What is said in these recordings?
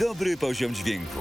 dobry poziom dźwięku.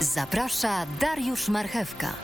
Zaprasza Dariusz Marchewka.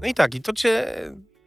No i tak, i to cię,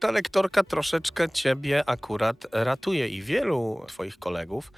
ta lektorka troszeczkę ciebie akurat ratuje i wielu twoich kolegów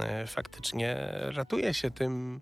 e, faktycznie ratuje się tym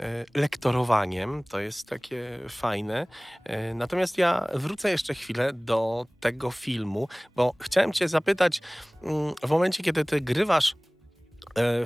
e, lektorowaniem. To jest takie fajne. E, Natomiast ja wrócę jeszcze chwilę do tego filmu, bo chciałem cię zapytać mm, w momencie, kiedy ty grywasz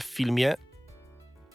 w filmie,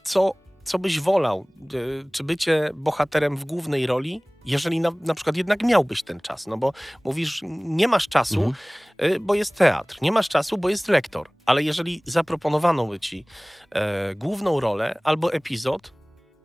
co, co byś wolał? E, Czy bycie bohaterem w głównej roli, jeżeli na, na przykład jednak miałbyś ten czas? No bo mówisz, nie masz czasu, Mhm. y, bo jest teatr, nie masz czasu, bo jest lektor. Ale jeżeli zaproponowano by ci e, główną rolę albo epizod,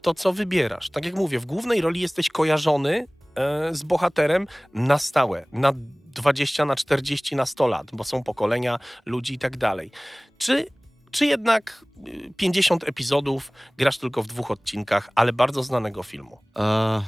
to co wybierasz? Tak jak mówię, w głównej roli jesteś kojarzony e, z bohaterem na stałe, na 20, na 40, na 100 lat, bo są pokolenia ludzi i tak dalej. Czy, czy jednak y, 50 epizodów grasz tylko w dwóch odcinkach, ale bardzo znanego filmu? E,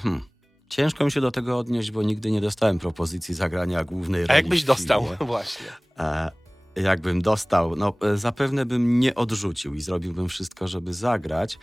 hmm. Ciężko mi się do tego odnieść, bo nigdy nie dostałem propozycji zagrania głównej roli. A jakbyś dostał? Właśnie. E, jakbym dostał, no e, zapewne bym nie odrzucił i zrobiłbym wszystko, żeby zagrać.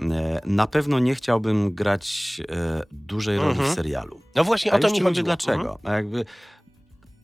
E, na pewno nie chciałbym grać dużej roli Mhm. w serialu. No właśnie, A o to mi chodziło. dlaczego. Mhm. Jakby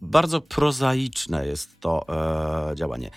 bardzo prozaiczne jest to e, działanie.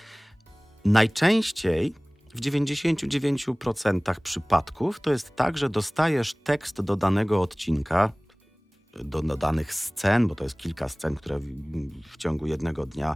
Najczęściej w 99% przypadków to jest tak, że dostajesz tekst do danego odcinka, do, do danych scen, bo to jest kilka scen, które w, w ciągu jednego dnia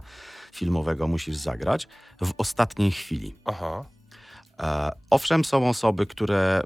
filmowego musisz zagrać, w ostatniej chwili. Aha. E, owszem, są osoby, które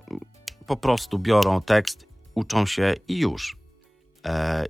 po prostu biorą tekst, uczą się i już. E,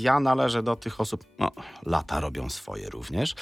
ja należę do tych osób, no, lata robią swoje również,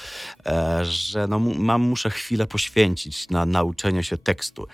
e, że no, mam, muszę chwilę poświęcić na nauczenie się tekstu.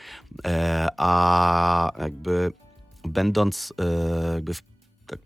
E, a jakby będąc, jakby tak,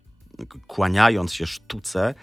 kłaniając się sztuce,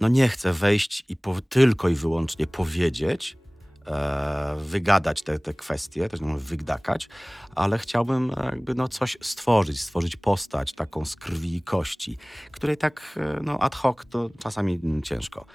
no nie chcę wejść i po, tylko i wyłącznie powiedzieć, wygadać te, te kwestie, też nie wygdakać, ale chciałbym e, jakby no coś stworzyć, stworzyć postać taką z krwi i kości, której tak e, no ad hoc to czasami mm, ciężko.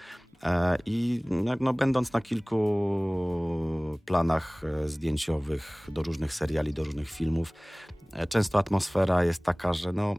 E, I no, no, będąc na kilku planach e, zdjęciowych do różnych seriali, do różnych filmów, e, często atmosfera jest taka, że no,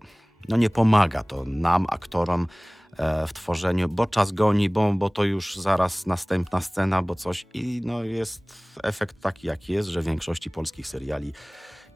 no nie pomaga to nam, aktorom, e, w tworzeniu, bo czas goni, bo, bo to już zaraz następna scena, bo coś i no jest efekt taki, jaki jest, że w większości polskich seriali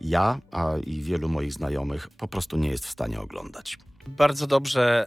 ja a i wielu moich znajomych po prostu nie jest w stanie oglądać. Bardzo dobrze,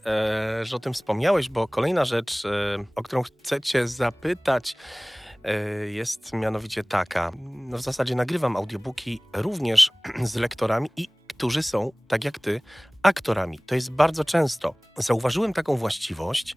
e, że o tym wspomniałeś, bo kolejna rzecz, e, o którą chcę cię zapytać, e, jest mianowicie taka. No w zasadzie nagrywam audiobooki również z lektorami i którzy są, tak jak ty, aktorami. To jest bardzo często. Zauważyłem taką właściwość,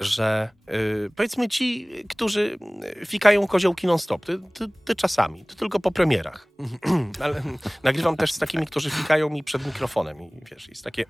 że y, powiedzmy ci, którzy fikają koziołki non-stop, ty, ty, ty czasami, to tylko po premierach. Ale nagrywam też z takimi, którzy fikają mi przed mikrofonem i wiesz, jest takie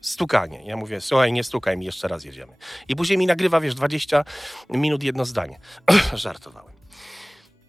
stukanie. Ja mówię, słuchaj, nie stukaj mi, jeszcze raz jedziemy. I później mi nagrywa, wiesz, 20 minut jedno zdanie. Żartowałem.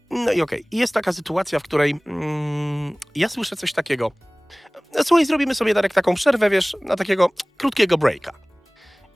No i okej. I Jest taka sytuacja, w której mm, ja słyszę coś takiego. Słuchaj, zrobimy sobie, Darek, taką przerwę, wiesz, na takiego krótkiego breaka.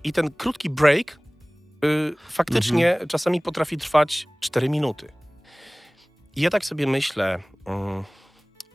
I ten krótki break y, faktycznie czasami potrafi trwać 4 minuty. I ja tak sobie myślę, mm,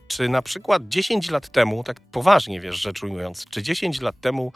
czy na przykład 10 lat temu, tak poważnie wiesz, rzecz ujmując, czy 10 lat temu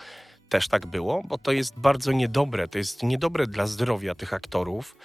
też tak było? Bo to jest bardzo niedobre. To jest niedobre dla zdrowia tych aktorów,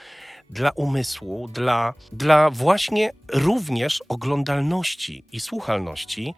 dla umysłu, dla, dla właśnie również oglądalności i słuchalności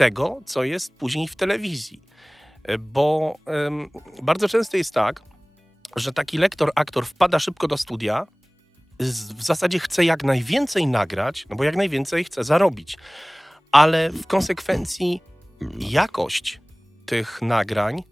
tego, co jest później w telewizji. E, Bo bardzo często jest tak, że taki lektor, aktor wpada szybko do studia, w zasadzie chce jak najwięcej nagrać, no bo jak najwięcej chce zarobić. Ale w konsekwencji jakość tych nagrań e,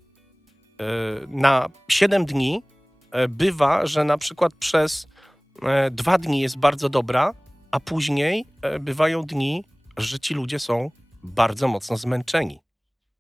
na 7 dni e, bywa, że na przykład przez e, dwa dni jest bardzo dobra, a później bywają dni, że ci ludzie są bardzo mocno zmęczeni.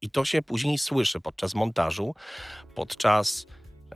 I to się później słyszy podczas montażu, podczas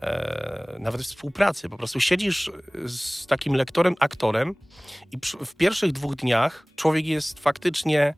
e, nawet współpracy. Po prostu siedzisz z takim lektorem, aktorem i w pierwszych dwóch dniach człowiek jest faktycznie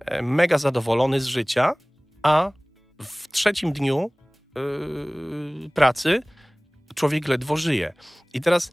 e, mega zadowolony z życia, a w trzecim dniu e, pracy człowiek ledwo żyje. I teraz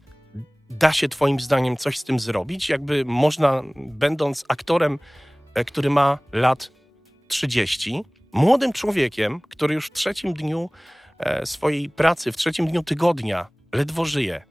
da się twoim zdaniem coś z tym zrobić? Jakby można, będąc aktorem, e, który ma lat 30, młodym człowiekiem, który już w trzecim dniu e, swojej pracy, w trzecim dniu tygodnia ledwo żyje.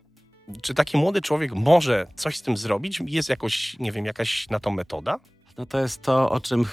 Czy taki młody człowiek może coś z tym zrobić? Jest jakoś, nie wiem, jakaś na to metoda? No to jest to, o czym...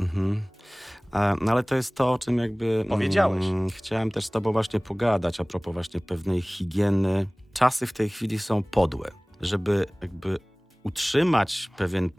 Mhm. E, no ale to jest to, o czym jakby... Powiedziałeś. Mm, chciałem też z tobą właśnie pogadać a propos właśnie pewnej higieny. Czasy w tej chwili są podłe. Żeby jakby utrzymać pewien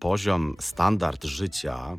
poziom, standard życia,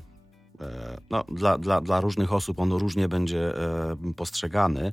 e, no, dla, dla, dla różnych osób on różnie będzie e, postrzegany,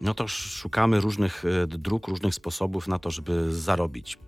no to szukamy różnych e, dróg, różnych sposobów na to, żeby zarobić.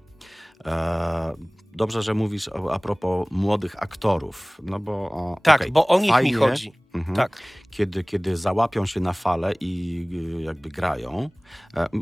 Dobrze, że mówisz a, propos młodych aktorów, no bo... O, Tak, okej, bo o nich fajnie, mi chodzi. Mhm. Tak. Kiedy, kiedy załapią się na falę i y, jakby grają.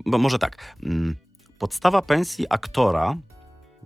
Bo może tak, mm, podstawa pensji aktora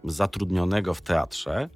zatrudnionego w teatrze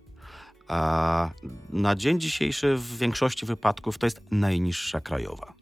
a na dzień dzisiejszy w większości wypadków to jest najniższa krajowa.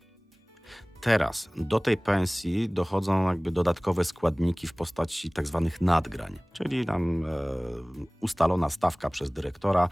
Teraz do tej pensji dochodzą jakby dodatkowe składniki w postaci tak zwanych nadgrań, czyli tam e, ustalona stawka przez dyrektora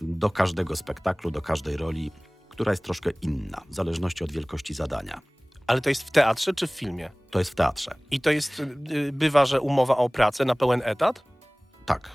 do każdego spektaklu, do każdej roli, która jest troszkę inna, w zależności od wielkości zadania. Ale to jest w teatrze czy w filmie? To jest w teatrze. I to jest, y, bywa, że umowa o pracę na pełen etat? Tak,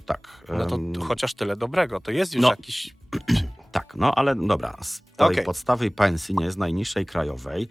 tak. No to Em, chociaż tyle dobrego. To jest już no. jakiś... Tak, no ale dobra, z tej Okej. podstawy pensji, nie z najniższej krajowej,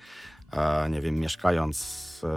e, nie wiem, mieszkając e,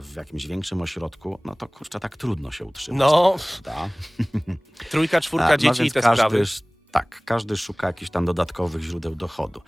w jakimś większym ośrodku, no to kurczę, tak trudno się utrzymać. No, prawda? trójka, czwórka A, no dzieci więc i te każdy, sprawy. Tak, każdy szuka jakichś tam dodatkowych źródeł dochodu.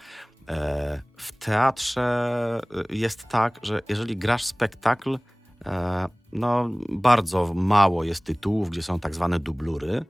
E, w teatrze e, jest tak, że jeżeli grasz spektakl, e, no bardzo mało jest tytułów, gdzie są tak zwane dublury,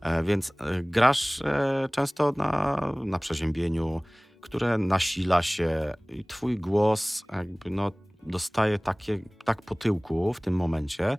e, więc e, grasz e, często na, na przeziębieniu, które nasila się i twój głos jakby no dostaje takie, tak po tyłku w tym momencie,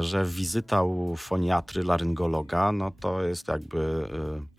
że wizyta u foniatry, laryngologa, no to jest jakby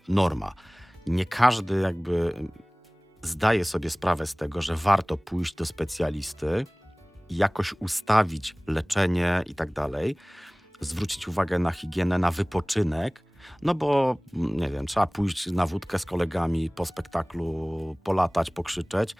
norma. Nie każdy jakby zdaje sobie sprawę z tego, że warto pójść do specjalisty, jakoś ustawić leczenie i tak dalej, zwrócić uwagę na higienę, na wypoczynek, no bo mm, nie wiem, trzeba pójść na wódkę z kolegami po spektaklu, polatać, pokrzyczeć,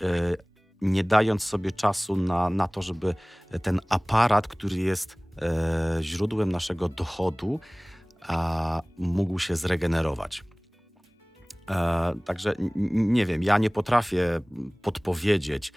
yy, nie dając sobie czasu na, na to, żeby ten aparat, który jest e, źródłem naszego dochodu, a, mógł się zregenerować. E, także nie wiem, ja nie potrafię podpowiedzieć,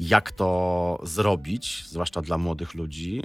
jak to zrobić, zwłaszcza dla młodych ludzi,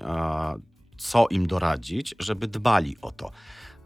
co im doradzić, żeby dbali o to.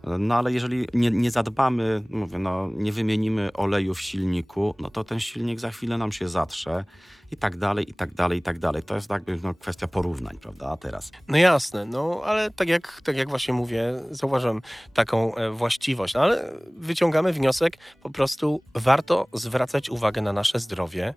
No ale jeżeli nie, nie zadbamy, mówię, no, nie wymienimy oleju w silniku, no to ten silnik za chwilę nam się zatrze i tak dalej, i tak dalej, i tak dalej. To jest jakby no, kwestia porównań, prawda, teraz. No jasne, no ale tak jak, tak jak właśnie mówię, zauważam taką e, właściwość, no ale wyciągamy wniosek, po prostu warto zwracać uwagę na nasze zdrowie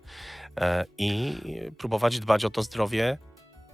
e, i próbować dbać o to zdrowie,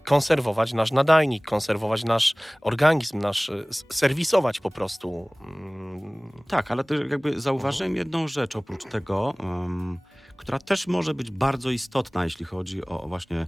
konserwować nasz nadajnik, konserwować nasz organizm, nasz, s- serwisować po prostu. mm, Tak, ale też jakby zauważyłem jedną rzecz oprócz tego, em, która też może być bardzo istotna, jeśli chodzi o, o właśnie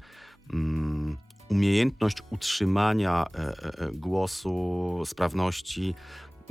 mm, umiejętność utrzymania e, e, e, głosu, sprawności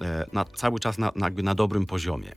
e, na, cały czas na, na, na dobrym poziomie.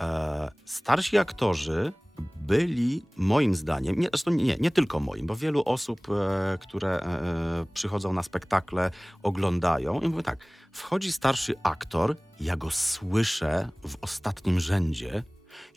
E, starsi aktorzy byli, moim zdaniem, nie, zresztą nie, nie tylko moim, bo wielu osób, e, które e, przychodzą na spektakle, oglądają i mówią tak, wchodzi starszy aktor, ja go słyszę w ostatnim rzędzie,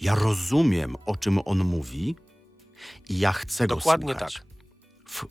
ja rozumiem, o czym on mówi i ja chcę Dokładnie go słuchać. tak. W,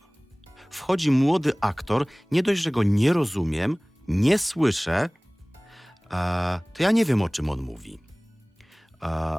wchodzi młody aktor, nie dość, że go nie rozumiem, nie słyszę, e, to ja nie wiem, o czym on mówi. E,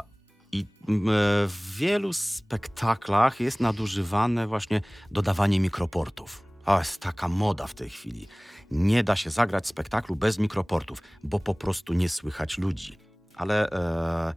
I m, w wielu spektaklach jest nadużywane właśnie dodawanie mikroportów. A jest taka moda w tej chwili. Nie da się zagrać spektaklu bez mikroportów, bo po prostu nie słychać ludzi. Ale e,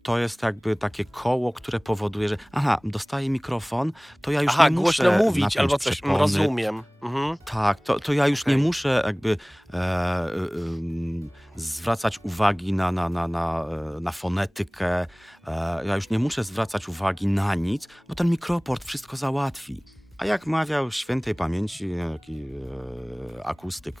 to jest jakby takie koło, które powoduje, że aha, dostaję mikrofon, to ja już Aha, nie muszę głośno mówić albo coś, przepony. rozumiem. Mhm. Tak, to, to ja już Okej. nie muszę jakby e, e, em, zwracać uwagi na, na, na, na, e, na fonetykę, e, ja już nie muszę zwracać uwagi na nic, bo ten mikroport wszystko załatwi. A jak mawiał świętej pamięci taki e, akustyk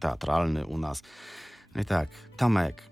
teatralny u nas, no i tak, Tomek,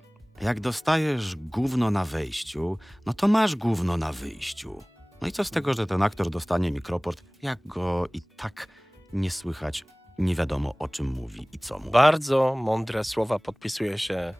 jak dostajesz gówno na wejściu, no to masz gówno na wyjściu. No i co z tego, że ten aktor dostanie mikroport, jak go i tak nie słychać, nie wiadomo o czym mówi i co mówi. Bardzo mądre słowa, podpisuję się e,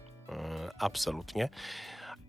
absolutnie,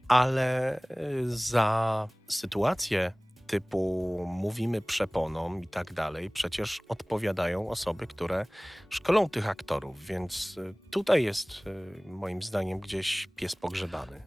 ale e, za sytuację typu mówimy przeponą i tak dalej, przecież odpowiadają osoby, które szkolą tych aktorów, więc e, tutaj jest e, moim zdaniem gdzieś pies pogrzebany.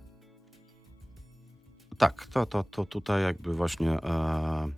Tak, to, to, to tutaj jakby właśnie e, e,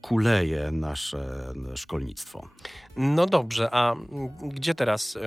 kuleje nasze szkolnictwo. No dobrze, a gdzie teraz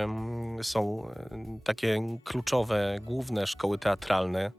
są em, takie kluczowe, główne szkoły teatralne,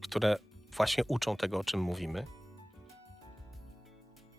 które właśnie uczą tego, o czym mówimy?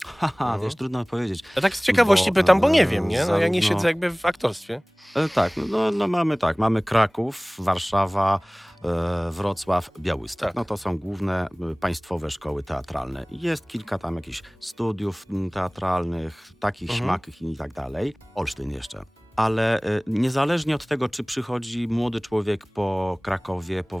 Haha, Mhm. wiesz, trudno powiedzieć. Ja tak z ciekawości Bo, pytam, bo nie e, wiem, nie? No, ja nie siedzę jakby w aktorstwie. E, tak, no, no mamy tak, mamy Kraków, Warszawa, e, Wrocław, Białystok. Tak. No to są główne państwowe szkoły teatralne. Jest kilka tam jakichś studiów teatralnych, takich, Mhm. śmakich i tak dalej. Olsztyn jeszcze. Ale e, niezależnie od tego, czy przychodzi młody człowiek po Krakowie, po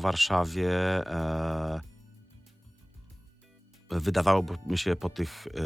Warszawie, wydawałoby się po tych e,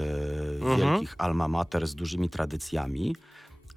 Mhm. wielkich alma mater z dużymi tradycjami,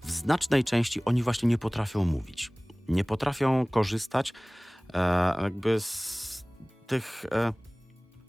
w znacznej części oni właśnie nie potrafią mówić. Nie potrafią korzystać e, jakby z tych e,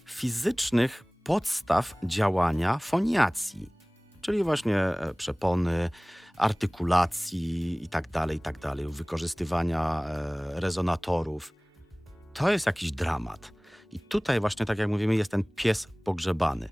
fizycznych podstaw działania foniacji, czyli właśnie przepony, artykulacji i tak dalej, i tak dalej, wykorzystywania rezonatorów. To jest jakiś dramat. I tutaj właśnie, tak jak mówimy, jest ten pies pogrzebany.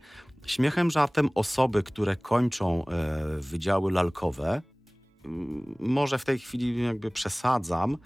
Śmiechem, żartem osoby, które kończą e, wydziały lalkowe, może w tej chwili jakby przesadzam,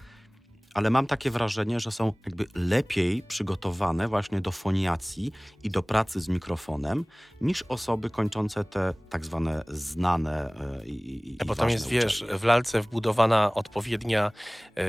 ale mam takie wrażenie, że są jakby lepiej przygotowane właśnie do foniacji i do pracy z mikrofonem niż osoby kończące te tak zwane znane e, i, i, Bo i tam jest, wiesz, uczelnie. w lalce wbudowana odpowiednia e,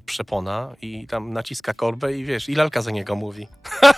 przepona i tam naciska korbę i wiesz, i lalka za niego mówi.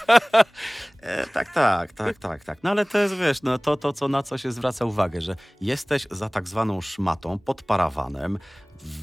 E, tak, tak, tak, tak, tak. No ale to jest, wiesz, no, to, to co, na co się zwraca uwagę, że jesteś za tak zwaną szmatą pod parawanem,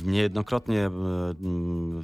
niejednokrotnie e, mm,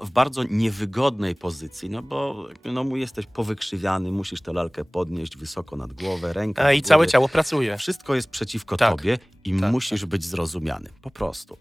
w bardzo niewygodnej pozycji, no bo no, mu jesteś powykrzywiany, musisz tę lalkę podnieść wysoko nad głowę, rękę A i całe ciało pracuje. Wszystko jest przeciwko Tak, tobie i tak, musisz być zrozumiany. Po prostu.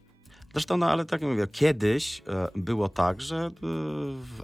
Zresztą, no ale tak jak mówię, kiedyś e, było tak, że e,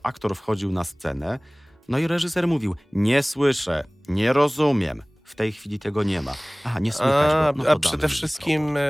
aktor wchodził na scenę, no i reżyser mówił, nie słyszę, nie rozumiem. W tej chwili tego nie ma. Aha, nie słychać A, go. No a przede wszystkim e,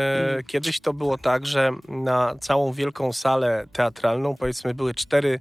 kiedyś to było tak, że na całą wielką salę teatralną powiedzmy były cztery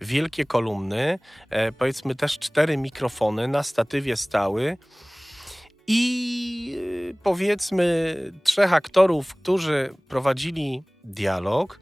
wielkie kolumny, e, powiedzmy też cztery mikrofony na statywie stały i e, powiedzmy trzech aktorów, którzy prowadzili dialog.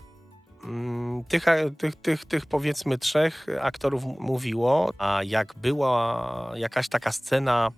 Mm, Tych, tych, tych, tych powiedzmy trzech aktorów mówiło, a jak była jakaś taka scena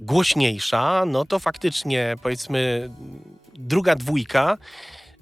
głośniejsza, no to faktycznie powiedzmy druga dwójka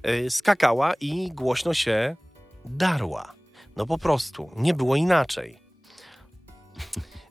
y, skakała i głośno się darła. No po prostu, nie było inaczej.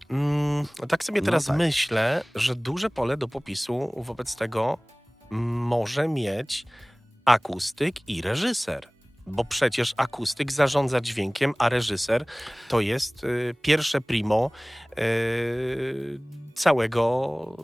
Mm, tak sobie No teraz tak. myślę, że duże pole do popisu wobec tego może mieć akustyk i reżyser. Bo przecież akustyk zarządza dźwiękiem, a reżyser to jest y, pierwsze primo y, całego,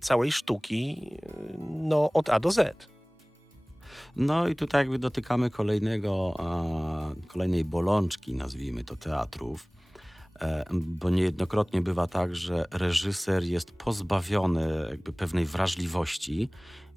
całej sztuki y, no, od A do Z. No i tutaj jakby dotykamy kolejnego, e, kolejnej bolączki, nazwijmy to teatrów, e, bo niejednokrotnie bywa tak, że reżyser jest pozbawiony jakby pewnej wrażliwości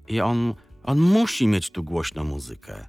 i on, on musi mieć tu głośną muzykę.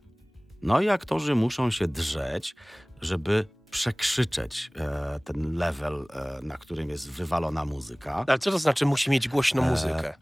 No i aktorzy muszą się drzeć, żeby przekrzyczeć e, ten level, e, na którym jest wywalona muzyka. Ale co to znaczy musi mieć głośną E, muzykę?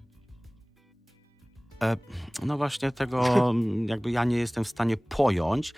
E, no właśnie tego jakby ja nie jestem w stanie pojąć,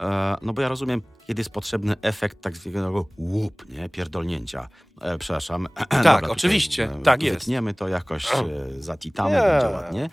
e, no bo ja rozumiem, kiedy jest potrzebny efekt tak zwanego łup, nie, pierdolnięcia. E, przepraszam. Tak, Dobra, oczywiście, tutaj, tak jest. Wytniemy to jakoś, zatitamy, będzie ładnie.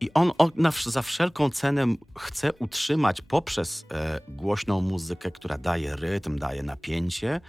I on, on za wszelką cenę chce utrzymać poprzez e, głośną muzykę, która daje rytm, daje napięcie,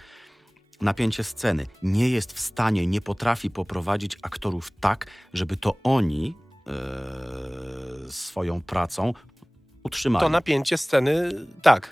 napięcie sceny. Nie jest w stanie, nie potrafi poprowadzić aktorów tak, żeby to oni e, swoją pracą utrzymali. To napięcie sceny, tak.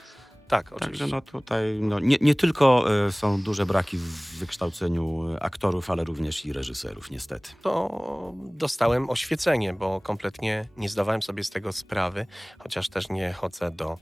Tak, oczywiście. Także no tutaj no, nie, nie tylko y, są duże braki w wykształceniu aktorów, ale również i reżyserów, niestety. To dostałem oświecenie, bo kompletnie nie zdawałem sobie z tego sprawy, chociaż też nie chodzę do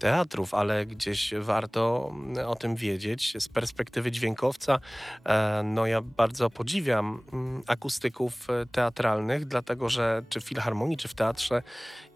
teatrów, ale gdzieś warto o tym wiedzieć. Z perspektywy dźwiękowca, e, no ja bardzo podziwiam mm, akustyków e, teatralnych, dlatego że czy w filharmonii, czy w teatrze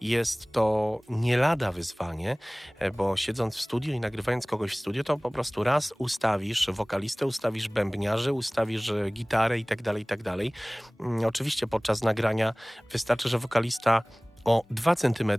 jest to nie lada wyzwanie, e, bo siedząc w studiu i nagrywając kogoś w studiu, to po prostu raz ustawisz wokalistę, ustawisz bębniarzy, ustawisz gitarę i tak dalej, i tak dalej. Mm, oczywiście podczas nagrania wystarczy, że wokalista o 2 cm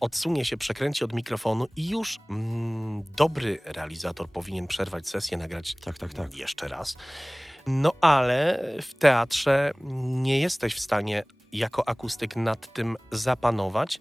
odsunie się, przekręci od mikrofonu i już mm, dobry realizator powinien przerwać sesję, nagrać tak, tak, tak. jeszcze raz. No ale w teatrze nie jesteś w stanie jako akustyk nad tym zapanować.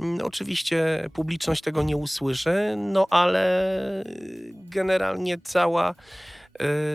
Mm, oczywiście publiczność tego nie usłyszy, no ale generalnie cała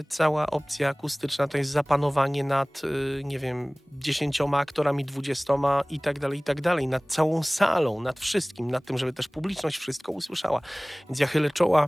cała opcja akustyczna to jest zapanowanie nad, y, nie wiem, dziesięcioma aktorami, dwudziestoma i tak dalej, i tak dalej, nad całą salą, nad wszystkim, nad tym, żeby też publiczność wszystko usłyszała. Więc ja chylę czoła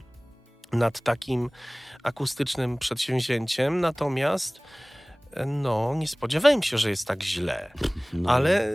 nad takim akustycznym przedsięwzięciem, natomiast no, nie spodziewałem się, że jest tak źle, no. ale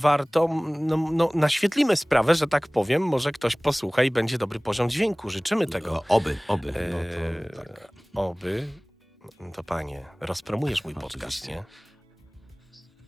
warto, no, no, naświetlimy sprawę, że tak powiem, może ktoś posłucha i będzie dobry poziom dźwięku. Życzymy tego. No, oby, oby. No to, tak. Oby. To panie, rozpromujesz mój podcast, nie?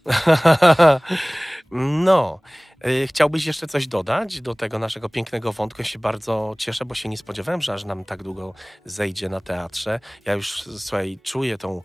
no, y, chciałbyś jeszcze coś dodać do tego naszego pięknego wątku? Ja się bardzo cieszę, bo się nie spodziewałem, że aż nam tak długo zejdzie na teatrze. Ja już, słuchaj, czuję tą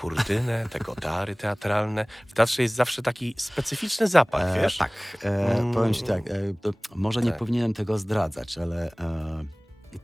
kurdynę, te kotary teatralne. W teatrze jest zawsze taki specyficzny zapach, e, wiesz? Tak, e, powiem ci tak, e, może nie tak. powinienem tego zdradzać, ale e,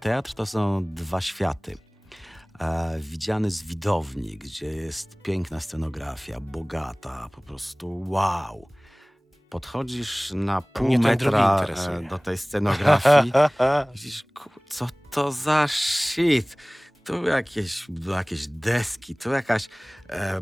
teatr to są dwa światy. E, widziany z widowni, gdzie jest piękna scenografia, bogata, po prostu wow. Podchodzisz na pół metra do tej scenografii widzisz, co to za shit tu jakieś, jakieś deski, tu jakaś e,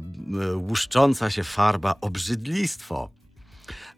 łuszcząca się farba, obrzydlistwo.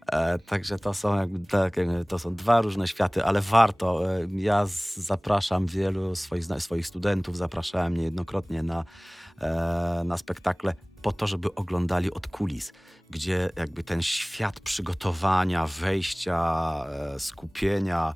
E, także to są, jakby, tak, to są dwa różne światy, ale warto. E, ja zapraszam wielu swoich, swoich studentów, zapraszałem niejednokrotnie na, e, na spektakle po to, żeby oglądali od kulis, gdzie jakby ten świat przygotowania, wejścia, e, skupienia,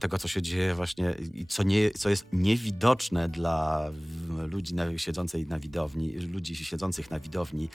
tego, co się dzieje właśnie i co, nie, co jest niewidoczne dla ludzi na, siedzących na widowni, ludzi siedzących na widowni,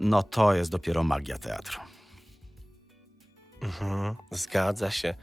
no to jest dopiero magia teatru. Mhm, zgadza się.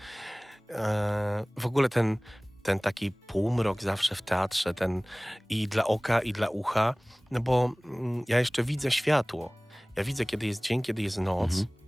E, w ogóle ten, ten taki półmrok zawsze w teatrze, ten i dla oka, i dla ucha, no bo mm, ja jeszcze widzę światło. Ja widzę, kiedy jest dzień, kiedy jest noc. Mhm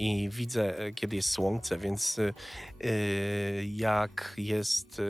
i widzę, e, kiedy jest słońce, więc e, jak jest.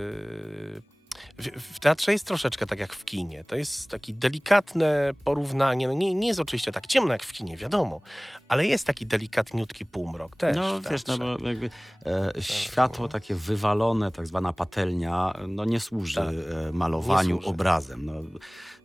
E, w, w, teatrze jest troszeczkę tak jak w kinie. To jest takie delikatne porównanie. No nie, nie jest oczywiście tak ciemno jak w kinie, wiadomo, ale jest taki delikatniutki półmrok też. No wiesz, no bo jakby e, światło takie wywalone, tak zwana patelnia, no nie służy tak. malowaniu nie służy. obrazem. No,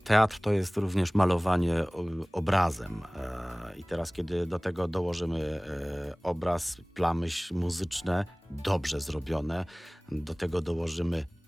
teatr to jest również malowanie obrazem. E, I teraz, kiedy do tego dołożymy e, obraz, plamy muzyczne, dobrze zrobione, do tego dołożymy e,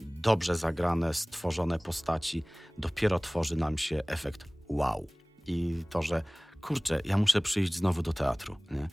dobrze zagrane, stworzone postaci, dopiero tworzy nam się efekt wow. I to, że kurczę, ja muszę przyjść znowu do teatru. Nie?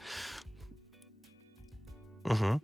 Mhm.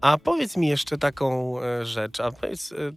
A powiedz mi jeszcze taką e, rzecz, a powiedz, e, e,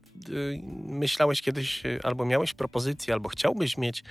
myślałeś kiedyś, albo miałeś propozycję, albo chciałbyś mieć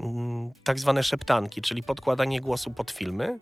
mm, tak zwane szeptanki, czyli podkładanie głosu pod filmy?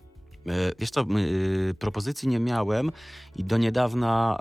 Wiesz co, propozycji nie miałem i do niedawna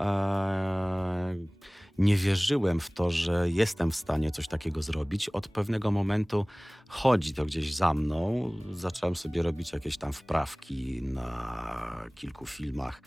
nie wierzyłem w to, że jestem w stanie coś takiego zrobić. Od pewnego momentu chodzi to gdzieś za mną. Zacząłem sobie robić jakieś tam wprawki na kilku filmach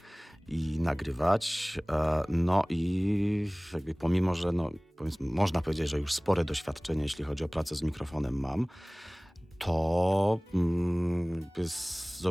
i nagrywać. E, No i jakby pomimo, że no, można powiedzieć, że już spore doświadczenie, jeśli chodzi o pracę z mikrofonem mam, to mm,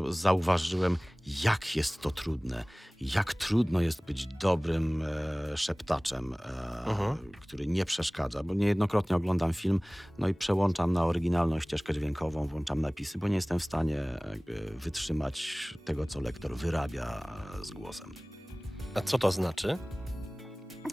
zauważyłem, jak jest to trudne, jak trudno jest być dobrym e, szeptaczem, e, Mhm. który nie przeszkadza, bo niejednokrotnie oglądam film, no i przełączam na oryginalną ścieżkę dźwiękową, włączam napisy, bo nie jestem w stanie jakby wytrzymać tego, co lektor wyrabia e, z głosem. A co to znaczy?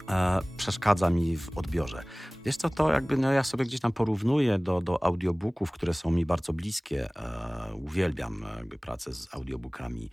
E, przeszkadza mi w odbiorze. Wiesz co, to jakby no ja sobie gdzieś tam porównuję do, do audiobooków, które są mi bardzo bliskie. E, uwielbiam e, jakby pracę z audiobookami.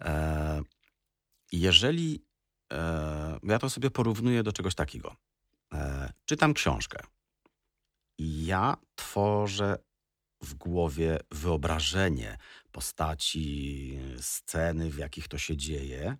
E, jeżeli e, ja to sobie porównuję do czegoś takiego. E, czytam książkę. I ja tworzę w głowie wyobrażenie postaci, sceny, w jakich to się dzieje.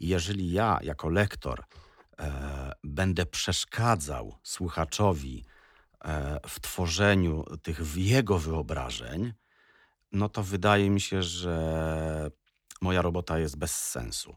I jeżeli ja, jako lektor, e, będę przeszkadzał słuchaczowi e, w tworzeniu tych jego wyobrażeń, no to wydaje mi się, że moja robota jest bez sensu,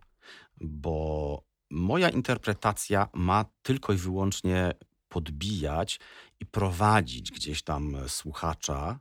bo moja interpretacja ma tylko i wyłącznie podbijać i prowadzić gdzieś tam słuchacza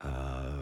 e,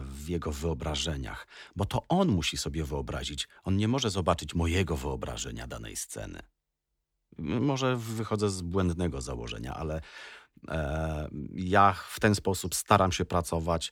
w jego wyobrażeniach, bo to on musi sobie wyobrazić. On nie może zobaczyć mojego wyobrażenia danej sceny. Może wychodzę z błędnego założenia, ale e, ja w ten sposób staram się pracować.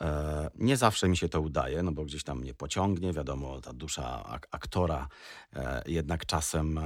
E, nie zawsze mi się to udaje, no bo gdzieś tam mnie pociągnie, wiadomo, ta dusza ak- aktora e, jednak czasem e,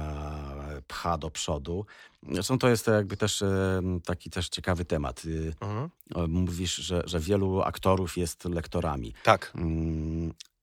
pcha do przodu. Zresztą to jest jakby też e, taki też ciekawy temat. Y, Mhm. Mówisz, że, że wielu aktorów jest lektorami. Tak.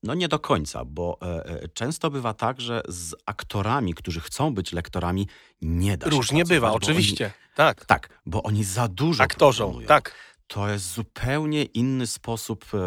No nie do końca, bo e, e, często bywa tak, że z aktorami, którzy chcą być lektorami, nie da się Różnie pracować, bywa, oczywiście. Oni, Tak. tak, bo oni za dużo Aktorzą, proponują. tak. To jest zupełnie inny sposób e,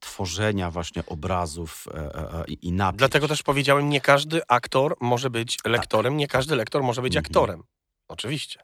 tworzenia właśnie obrazów e, e, e, i napięć. Dlatego też powiedziałem, nie każdy aktor może być lektorem, nie każdy lektor może być Mhm. aktorem. Oczywiście.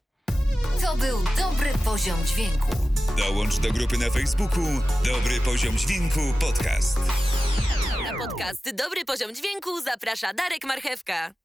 To był dobry poziom dźwięku. Dołącz do grupy na Facebooku Dobry Poziom Dźwięku Podcast. Podcast Dobry Poziom Dźwięku zaprasza Darek Marchewka.